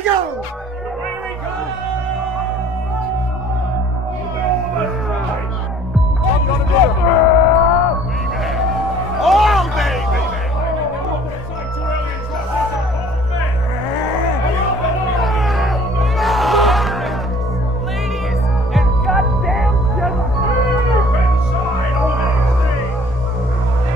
we go!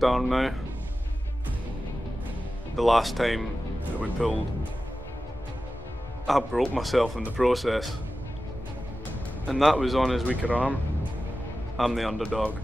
Left arm now. The last time that we pulled, I broke myself in the process. And that was on his weaker arm. I'm the underdog.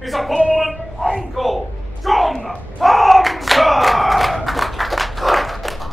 His opponent, Uncle Jon Thompson!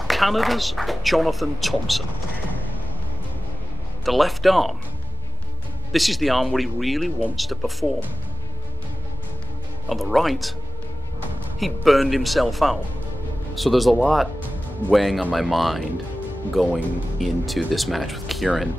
Canada's Jonathan Thompson. The left arm. This is the arm where he really wants to perform. On the right, he burned himself out. So there's a lot weighing on my mind going into this match with Kieran.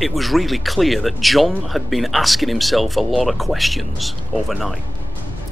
It was really clear that John had been asking himself a lot of questions overnight.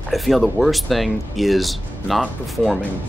I feel the worst thing is not performing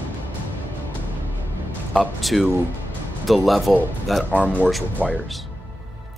up to the level that Arm Wars requires.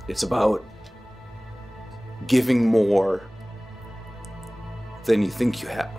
It's about giving more than you think you have.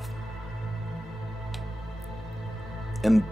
And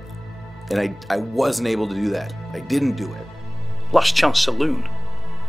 and I, I wasn't able to do that. I didn't do it. Last Chance Saloon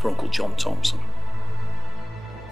for Uncle Jon Thompson.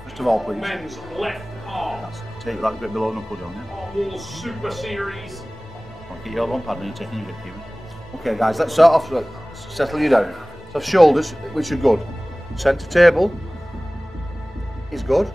First of all, please. Men's left arm. Take that bit below knuckle down, yeah? Arm Wars Super Series. I'll get your one pad and you're taking your bit, Kieran. Okay, guys, let's start off. Look, settle you down. So, shoulders, which are good. Centre table is good.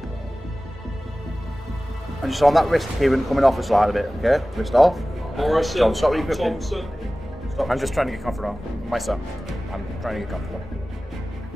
And just on that wrist, Kieran, coming off a slide a bit, okay? Wrist off. Morrison, John, stop what you're gripping. I'm just trying to get comfortable myself. I'm trying to get comfortable.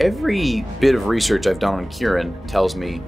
Every bit of research I've done on Kieran tells me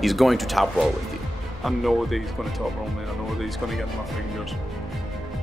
he's going to top roll with you. I know that he's going to top roll me. I know that he's going to get in my fingers.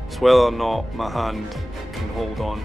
It's whether or not my hand can hold on.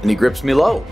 and he grips me low.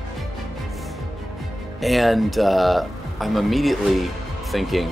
And uh, I'm immediately thinking,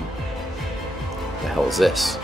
the hell is this?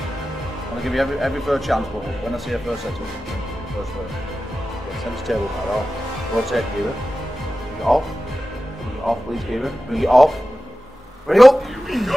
I'm gonna give you every, every first chance, but when I see a first set, first first. Yeah, centre table pad off. Rotate, Kieran. Bring it off. Bring it off, please, Kieran. Bring it off. Ready up. Here we go!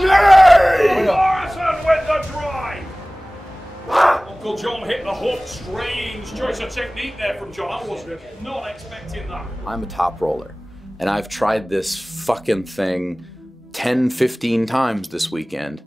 Yay! Morrison with the drive. Uncle Jon hit the hook. Strange choice of technique there from John. I was not expecting that. I'm a top roller, and I've tried this fucking thing 10, 15 times this weekend,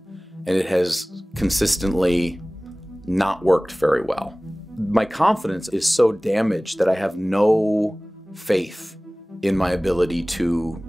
and it has consistently not worked very well. My confidence is so damaged that I have no faith in my ability to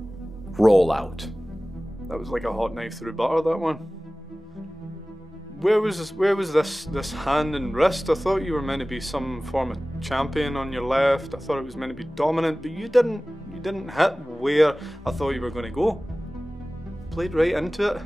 roll out. That was like a hot knife through butter. That one. Where was this, where was this this hand and wrist? I thought you were meant to be some form of champion on your left. I thought it was meant to be dominant, but you didn't you didn't hit where I thought you were going to go. Played right into it.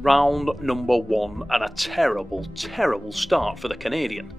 Round number one, and a terrible, terrible start for the Canadian.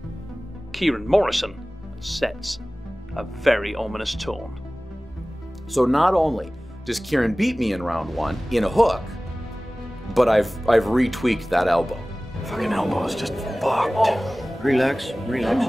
Kieran Morrison sets a very ominous tone. So not only does Kieran beat me in round one in a hook, but I've I've retweaked that elbow. Fucking elbow is just fucked. Relax, relax.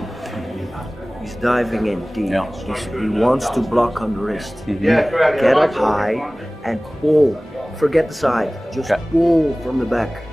He's diving in deep. He's- he wants to block on the wrist. Yeah, correct. Get up high and pull. Forget the side. Just Okay. pull from the back.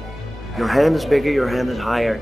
Your hand is bigger, your hand is higher.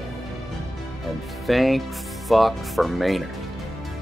And thank fuck for Maynard,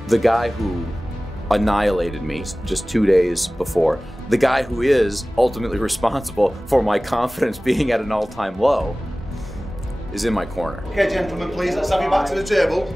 the guy who annihilated me just two days before, the guy who is ultimately responsible for my confidence being at an all-time low, is in my corner. Okay, gentlemen, please, let's have you back to the table.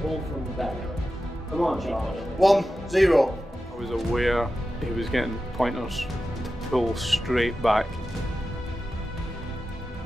Come on, John. One, zero. I was aware he was getting pointers to pull straight back.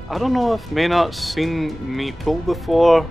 I don't know if Maynard's seen me pull before,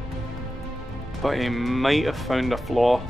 but he might have found a flaw.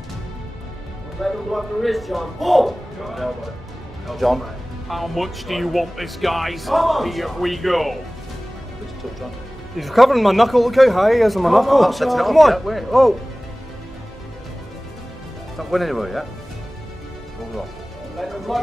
Let him block the wrist, John. Pull! John. How much do you want this, guys? Here we go. Just touch John. He's recovering my knuckle. Look how high he is on my knuckle. Not setting it Come on. yet, Wait. Oh. It's not winning anywhere yet. Move it off.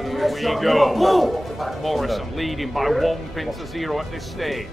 Here we go. Morrison leading by one pin to zero at this stage.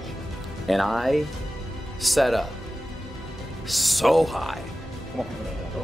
And I set up so high.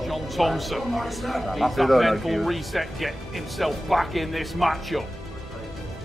John Thompson needs that though, no, mental reset, get himself back in this matchup.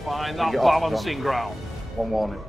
Find that Get off, John. balancing ground. One warning.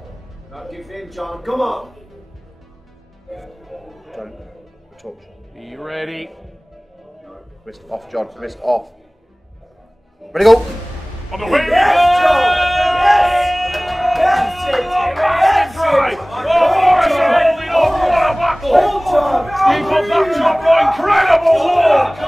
Not give in, John. Come on. John. Touch. Are you ready? Wrist off, John. Wrist off. Ready, go. On the way we go! Drive. Oh, Morrison holding on. What a battle! Keep up that top roll. Incredible walk!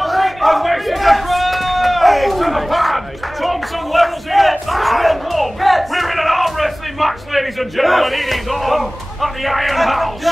And this is a drive to the pad. Thompson levels it up. That's 1 1. We're in an arm wrestling match, ladies and gentlemen. It is on at the Iron House.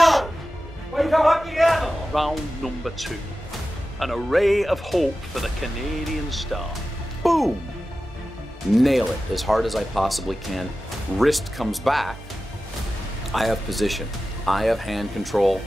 Round number two. An array of hope for the Canadian star. Boom! Nail it as hard as I possibly can. Wrist comes back. I have position. I have hand control.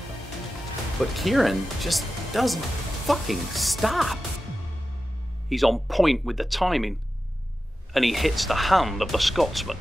But Kieran just doesn't fucking stop. He's on point with the timing, and he hits the hand of the Scotsman.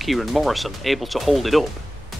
Kieran Morrison able to hold it up.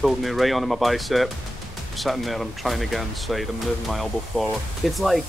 Pulled me right onto my bicep. I'm sitting there, I'm trying to get inside. I'm moving my elbow forward. It's like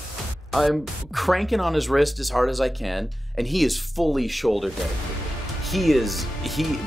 I'm cranking on his wrist as hard as I can, and he is fully shoulder dedicated. He is he.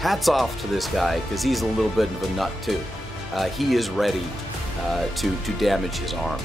Hats off to this guy because he's a little bit of a nut too. Uh, he is ready uh, to to damage his arm.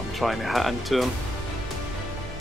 I'm trying to hit into him,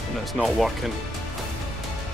and it's not working.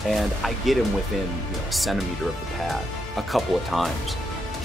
and I get him within you know, a centimeter of the pad a couple of times.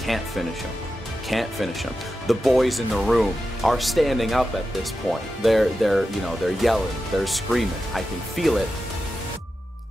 Can't finish him. Can't finish him. The boys in the room are standing up at this point. They're they're you know they're yelling, they're screaming. I can feel it.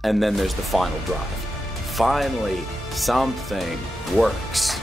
And then there's the final drive. Finally, something works.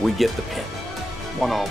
We get the pin. One all.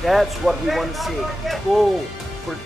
That's what we want to see. Go. For...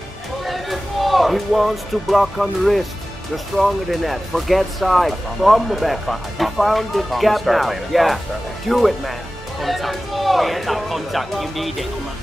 He wants to block on the wrist. You're stronger than that. Forget side. From the back. You found the gap now. Yeah. Do it, man. Contact. Create that contact. You need it on that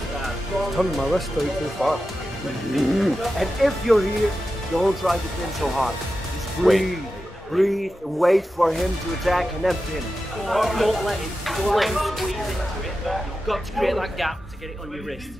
start. Turning my wrist out too far. Mm-hmm. And if you're here, don't try to pin so hard. Just breathe. Breathe and wait for him to attack and then pin. Don't let him, don't let him squeeze into it. You've got to create that gap to get it on your wrist.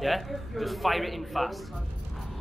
Yeah? Just fire it in fast.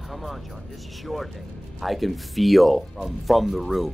Come on, John. This is your day. I can feel from, from the room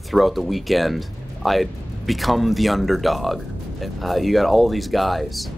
throughout the weekend. I had become the underdog. And, uh, you got all these guys.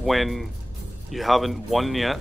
When you haven't won yet,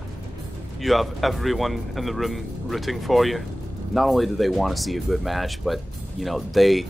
you have everyone in the room rooting for you. Not only do they want to see a good match, but you know they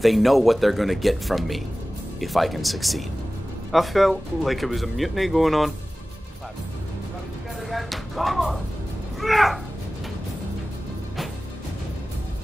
they know what they're going to get from me if I can succeed. I felt like it was a mutiny going on.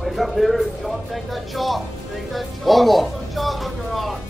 Wake up here, John. Take that chalk. Take that chalk. One more. Put some chalk on your arm.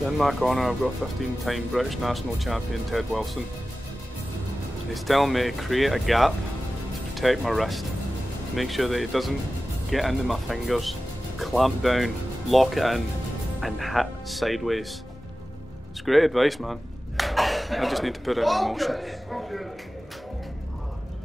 In my corner, I've got 15-time British national champion Ted Wilson. He's telling me to create a gap to protect my wrist, make sure that it doesn't get into my fingers, clamp down, lock it in, and hit sideways. It's great advice, man. I just need to put it in motion.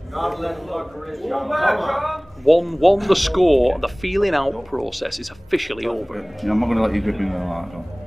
Not let him block the wrist, John. Come on. 1 1 the score, the feeling out process is officially over. You know, I'm not going to let you grip me like that, John. But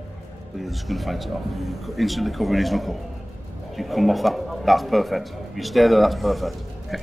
you're just going to fight it off. You're instantly covering his knuckle. You come off that, that's perfect. You stay there, that's perfect.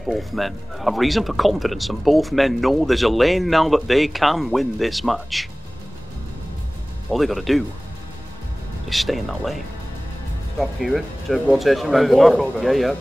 Both men have reason for confidence, and both men know there's a lane now that they can win this match. All they got to do is stay in that lane. Stop, Kieran. Serve rotation, There's remember. knuckle. Yeah, yeah.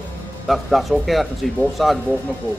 That's, that's okay. I can see both sides of both knuckles.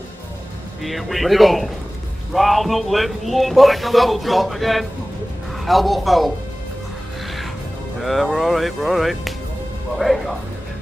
Here we Ready, go. go. Round up lip, look Oh, like a stop, little stop. jump again. Elbow foul. Yeah, we're alright, we're alright.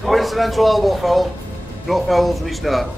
Coincidental elbow foul. No fouls, restart.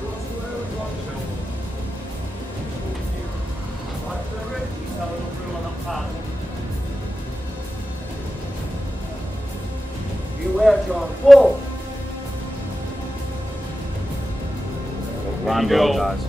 Beware, John. Full. Line go. go, guys.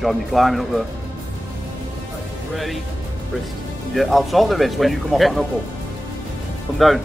John, you're climbing up there. Ready. Wrist. Yeah, I'll sort the wrist when you come off that knuckle. Come down.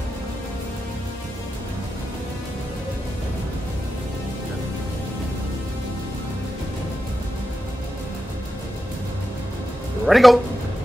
Ready, go.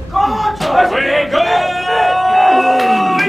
Ready, go!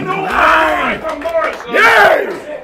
Nine from Morrison. Yes!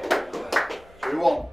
Two, one.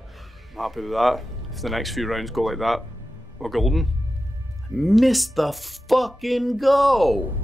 I'm happy with that. If the next few rounds go like that, we're golden. Missed the fucking go.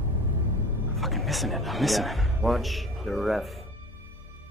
Fucking missing it. I'm missing it. Watch the ref.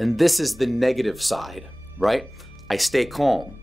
And this is the negative side, right? I stay calm.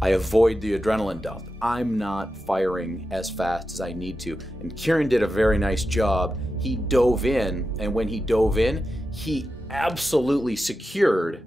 I avoid the adrenaline dump. I'm not firing as fast as I need to. And Kieran did a very nice job. He dove in, and when he dove in, he absolutely secured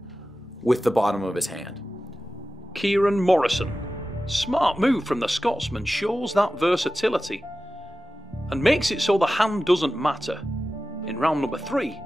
with the bottom of his hand. Kieran Morrison. Smart move from the Scotsman shows that versatility and makes it so the hand doesn't matter. In round number three,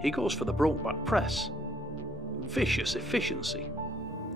he goes for the brokeback press. Vicious efficiency.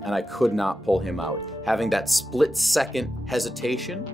and I could not pull him out. Having that split second hesitation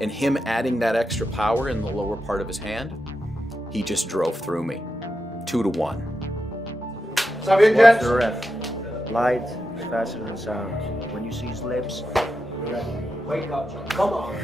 and him adding that extra power in the lower part of his hand, he just drove through me. Two to one. Savian, Watch gents. the ref. Light is faster than sound. When you see his lips, wake up, John. Come on.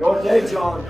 Your day, John.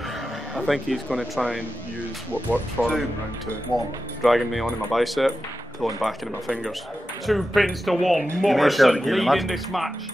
I think he's going to try and use what worked for him Two. in round two. One. Dragging me onto my bicep, pulling back into my fingers. Two pins to one. Morrison shout, leading that. this match.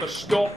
The Scot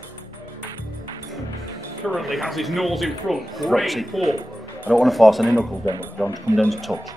currently has his nose in front. Roxy. Great pull. I don't want to force any knuckles down, but John, come down to touch.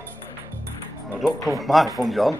No, don't cover my phone, John.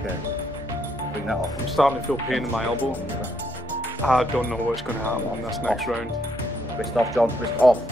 Okay. Bring that off. I'm starting to feel pain in my elbow. I don't know what's going to happen on this next round. Wrist off, John. Wrist off.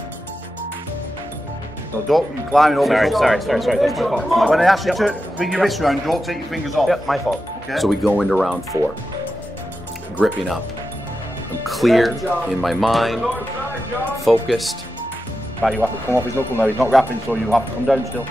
No, don't. You're climbing over. Sorry, sorry, sorry, sorry. That's my fault. When I ask you to bring your wrist round, don't take your fingers off. Yep, my fault. Okay. So we go into round four, gripping up. I'm clear in my mind, focused. Right, you have to come off his knuckle now. He's not wrapping, so you have to come down still.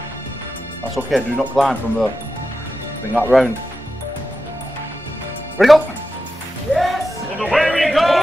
That's okay. Do not climb from there. Bring that round. Ready, go. Yes! And away we go!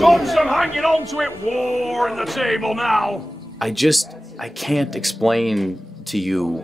Hanging on to it. War in the table now. I just, I can't explain to you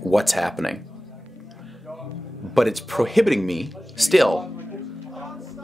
what's happening. But it's prohibiting me still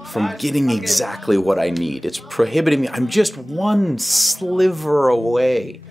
from getting exactly what I need. It's prohibiting me. I'm just one sliver away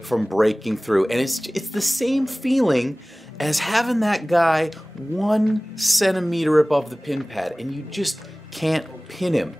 from breaking through. And it's it's the same feeling as having that guy one centimeter above the pin pad and you just can't pin him.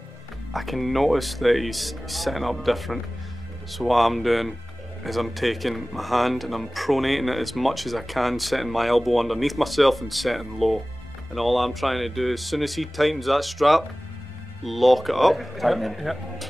I can notice that he's setting up different. So what I'm doing is I'm taking my hand and I'm pronating it as much as I can, setting my elbow underneath myself and setting low. And all I'm trying to do, as soon as he tightens that strap, lock it up, Tighten in.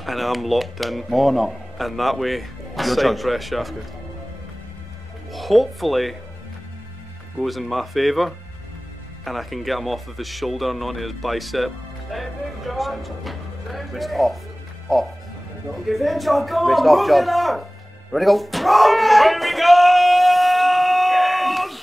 and I'm locked in. More or not. And that way, Your side choice. pressure, hopefully, goes in my favour, and I can get him off of his shoulder and onto his bicep. Wrist off. Off. Don't give in, John. Come Wrist on, off, move John. it out. Ready, go. Here we go!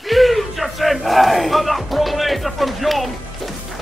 Huge attempt at that pronator from John.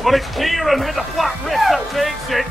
But it's Kieran with the flat wrist that takes it.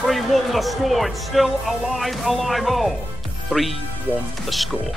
3 1 the score. It's still alive, alive all. 3 1 the score.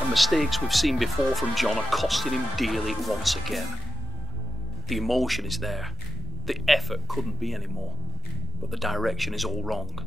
And mistakes we've seen before from John are costing him dearly once again. The emotion is there, the effort couldn't be any more, but the direction is all wrong.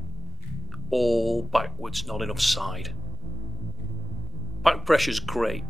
All backwards, not enough side. Back pressure's great,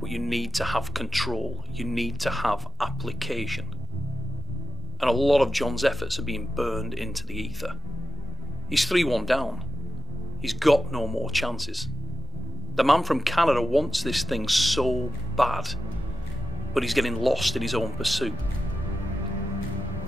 but you need to have control, you need to have application. And a lot of John's efforts are being burned into the ether. He's 3 1 down. He's got no more chances. The man from Canada wants this thing so bad, but he's getting lost in his own pursuit.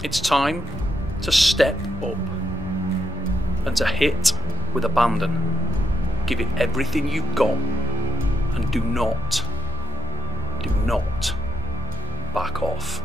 It's time to step up and to hit with abandon. Give it everything you've got and do not, do not back off.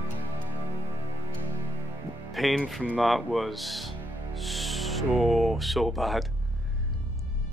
Pain from that was so, so bad.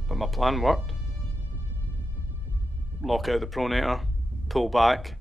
But my plan worked. Lock out the pronator, pull back,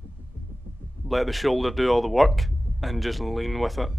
let the shoulder do all the work, and just lean with it.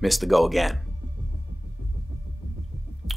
Missed the go again.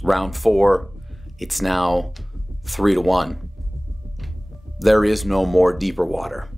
Round four, it's now three to one. There is no more deeper water.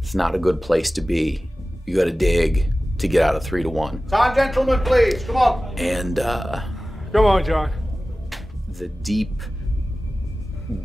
It's not a good place to be. You gotta dig to get out of three to one. Time, gentlemen, please. Come on. And uh, Come on, John. the deep,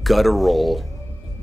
guttural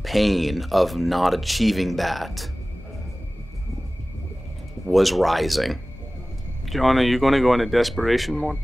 pain of not achieving that was rising. John, are you going to go into desperation mode?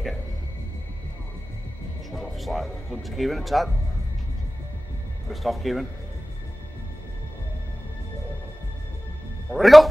Okay. Shut off slide. Good to Kieran, attack. Wrist off, Kieran. Ready, go!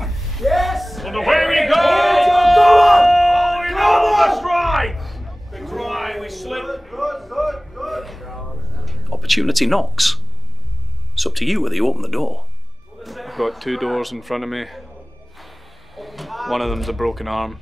And away we go! Oh, we know the strike! Big try, we slip. Good, good, good. Opportunity knocks. It's up to you whether you open the door. I've got two doors in front of me. One of them's a broken arm,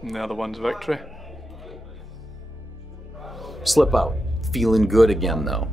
and the other one's victory. Slip out. Feeling good again, though.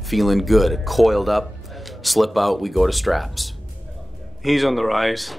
Feeling good. Coiled up. Slip out. We go to straps. He's on the rise.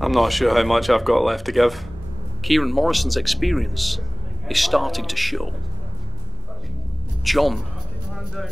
I'm not sure how much I've got left to give. Kieran Morrison's experience is starting to show. John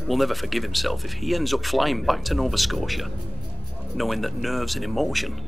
will never forgive himself if he ends up flying back to Nova Scotia, knowing that nerves and emotion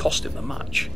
cost him the match.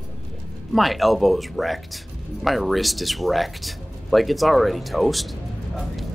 My elbow's wrecked. My wrist is wrecked. Like, it's already toast.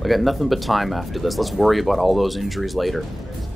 I got nothing but time after this. Let's worry about all those injuries later.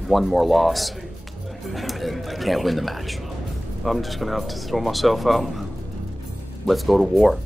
One more loss, and I can't win the match. I'm just going to have to throw myself out. Let's go to war.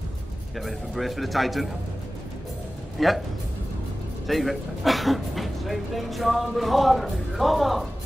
Get ready for brace for the Titan. Yep. Take it. Same thing, John, but harder. Come on.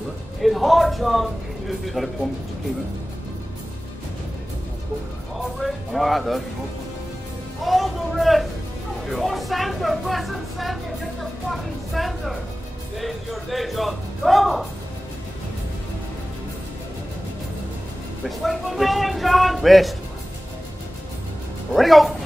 Shoulder. It's hard, John. Just got to come to Kieran. I'm alright though. All the wrist. More center. Press and center. Get the fucking center. Today's your day, John. Come on. Wrist. Wait for no one, John. Wrist. Ready, go!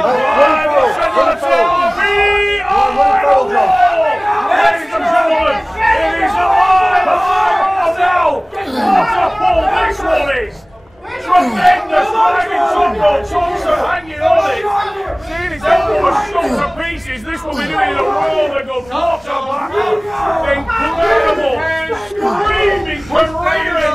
Ladies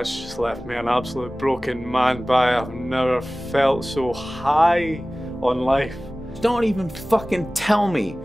That match just left me an absolute broken man by. I've never felt so high on life. Don't even fucking tell me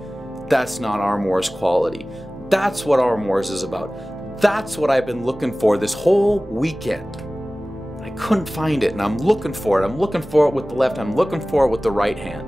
that's not Arm Wars quality. That's what Arm Wars is about. That's what I've been looking for this whole weekend. I couldn't find it, and I'm looking for it. I'm looking for it with the left. I'm looking for it with the right hand.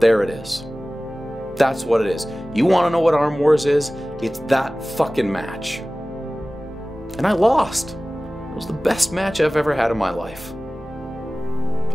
There it is. That's what it is. You want to know what Arm Wars is? It's that fucking match. And I lost. It was the best match I've ever had in my life.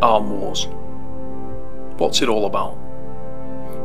Arm Wars. What's it all about?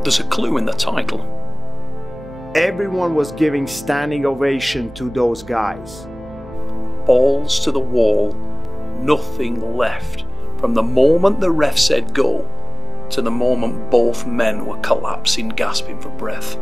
There's a clue in the title. Everyone was giving standing ovation to those guys. Balls to the wall, nothing left. From the moment the ref said go to the moment both men were collapsing, gasping for breath.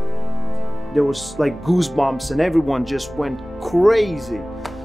There was like goosebumps, and everyone just went crazy.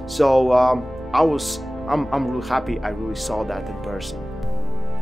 So um, I was, I'm, I'm really happy I really saw that in person.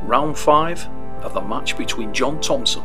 Round five of the match between John Thompson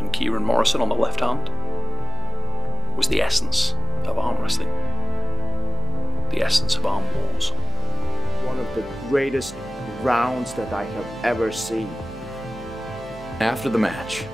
and Kieran Morrison on the left hand was the essence of arm wrestling, the essence of arm wars. One of the greatest rounds that I have ever seen. After the match,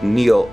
Neil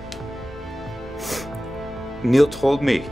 Neil told me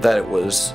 that it was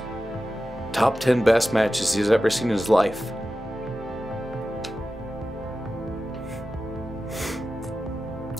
top 10 best matches he's ever seen in his life.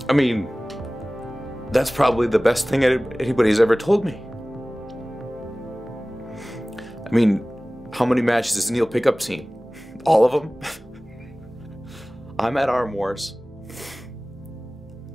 I mean, that's probably the best thing anybody's ever told me. I mean, how many matches has Neil Pickup seen? All of them? I'm at Arm Wars,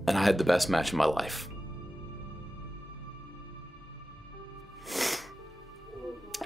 and I had the best match of my life.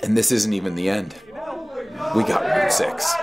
And this isn't even the end. We got round six.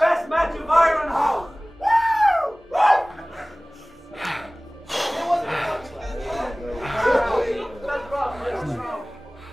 Best match of Iron House.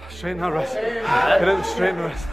Straighten that wrist. Get it straighten the wrist.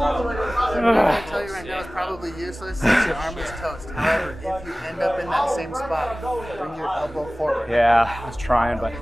I tell you right now, it's probably useless since your arm is toast. However, if you end up in that same spot, bring your elbow forward. Yeah, I was trying, but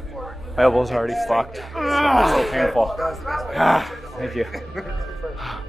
my elbow's already fucked. It's so painful. Ah, Thank you.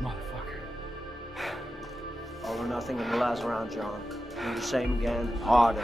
Motherfucker. All or nothing in the last round, John. Do the same again, harder.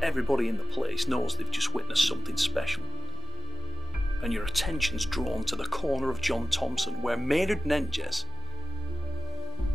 Everybody in the place knows they've just witnessed something special. And your attention's drawn to the corner of John Thompson where Maynard Nenges,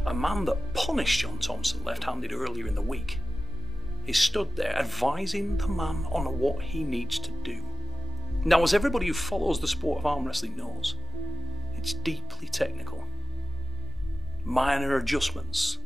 a man that punished John Thompson left handed earlier in the week, is stood there advising the man on what he needs to do. Now, as everybody who follows the sport of arm wrestling knows, it's deeply technical. Minor adjustments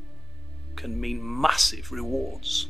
can mean massive rewards.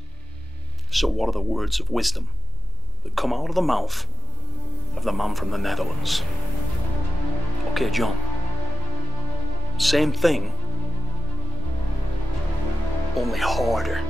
So, what are the words of wisdom that come out of the mouth of the man from the Netherlands? Okay, John. Same thing, only harder.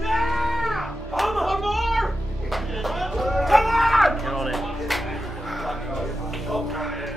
Yeah! Come on, more! Come on! Get on it.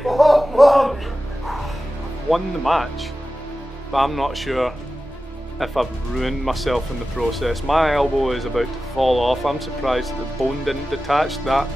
Oh, Won the match, but I'm not sure if I've ruined myself in the process. My elbow is about to fall off. I'm surprised that the bone didn't detach. That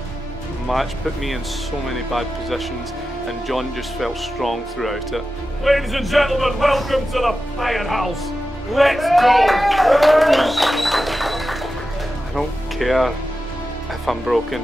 match put me in so many bad positions, and John just felt strong throughout it. Ladies and gentlemen, welcome to the Firehouse. Let's go! I don't care if I'm broken.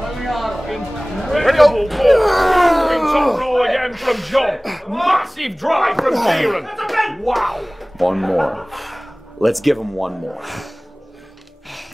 Incredible ball. In row again from John. Massive drive from Kieran. Wow. One more. Let's give him one more.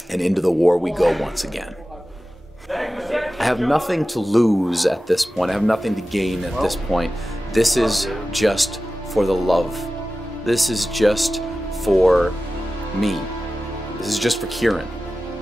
And into the war we go once again. I have nothing to lose at this point. I have nothing to gain at this point. This is just for the love. This is just for me. This is just for Kieran.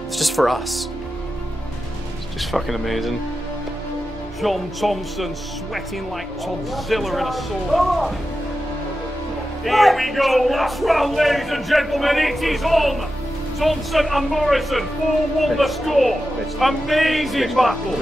It's just for us. It's just fucking amazing. John Thompson sweating like Todzilla in a sauna. Here we go, last round, ladies and gentlemen. It is on. Thompson and Morrison, 4 1 the score. Amazing battle.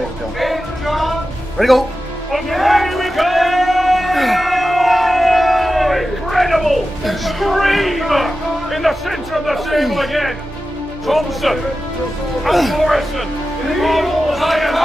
Ready, go. And here we go! Incredible! Scream! In the centre of the table again. Thompson and Morrison. All iron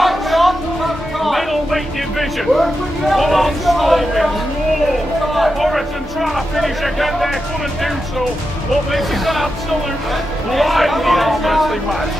middleweight division. Full on storming. Whoa! Morrison trying to finish again there, couldn't do so. But this is an absolute lively arm wrestling match.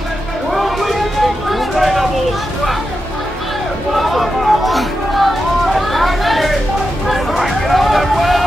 Incredible. What a match. was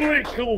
biblical,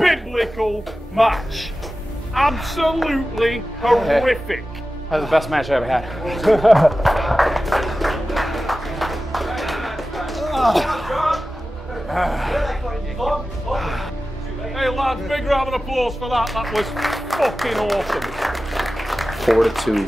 biblical match. Absolutely horrific. That was the best match I ever had. hey lads, big round of applause for that. That was fucking awesome. To.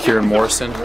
Kieran Morrison.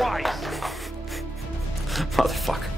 Motherfucker.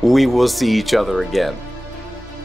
We will see each other again.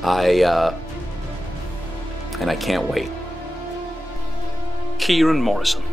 I, uh. And I can't wait. Kieran Morrison,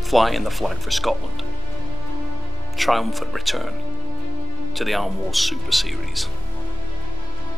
flying the flag for Scotland. Triumphant return to the Arm Wars Super Series.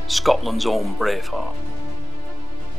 Scotland's own Braveheart,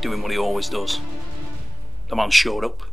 doing what he always does. The man showed up.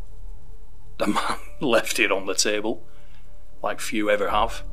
The man left it on the table, like few ever have.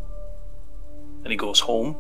And he goes home,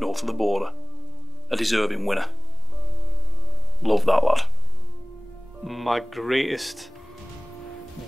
north of the border, a deserving winner. Love that lad. My greatest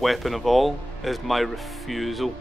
weapon of all is my refusal.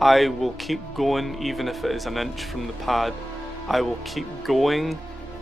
I will keep going even if it is an inch from the pad. I will keep going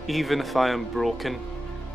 even if I am broken.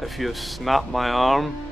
If you have snapped my arm,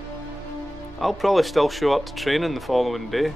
I'll probably still show up to training the following day.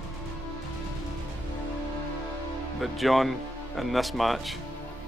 But John, in this match,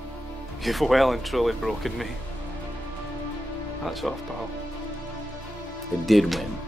you've well and truly broken me. That's off, pal. I did win.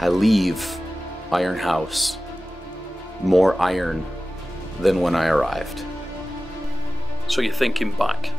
I leave Iron House more iron than when I arrived. So you're thinking back,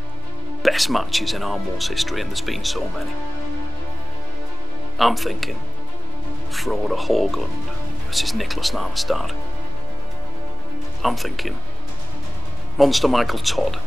best matches in Arm Wars history, and there's been so many. I'm thinking Frode Hoagland versus Nicholas Narmestad. I'm thinking Monster Michael Todd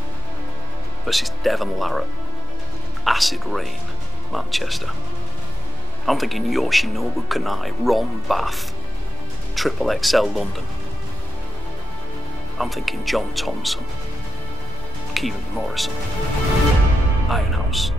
versus Devon Larratt. Acid Rain, Manchester. I'm thinking Yoshinobu Kanai, Ron Bath, Triple XL London. I'm thinking John Thompson, Kieran Morrison, Ironhouse.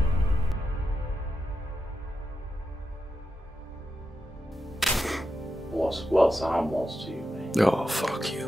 What's, what's Arm Wars to you, mate? Oh, fuck you.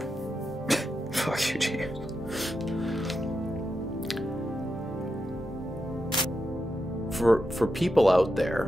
Fuck you, James. For for people out there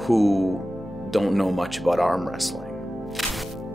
who don't know much about arm wrestling,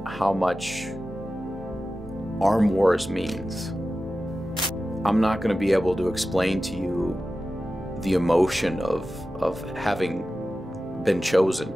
how much arm wars means, I'm not going to be able to explain to you the emotion of of having been chosen.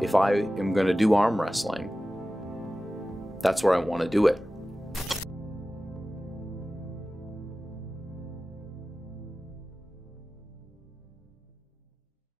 If I am going to do arm wrestling, that's where I want to do it.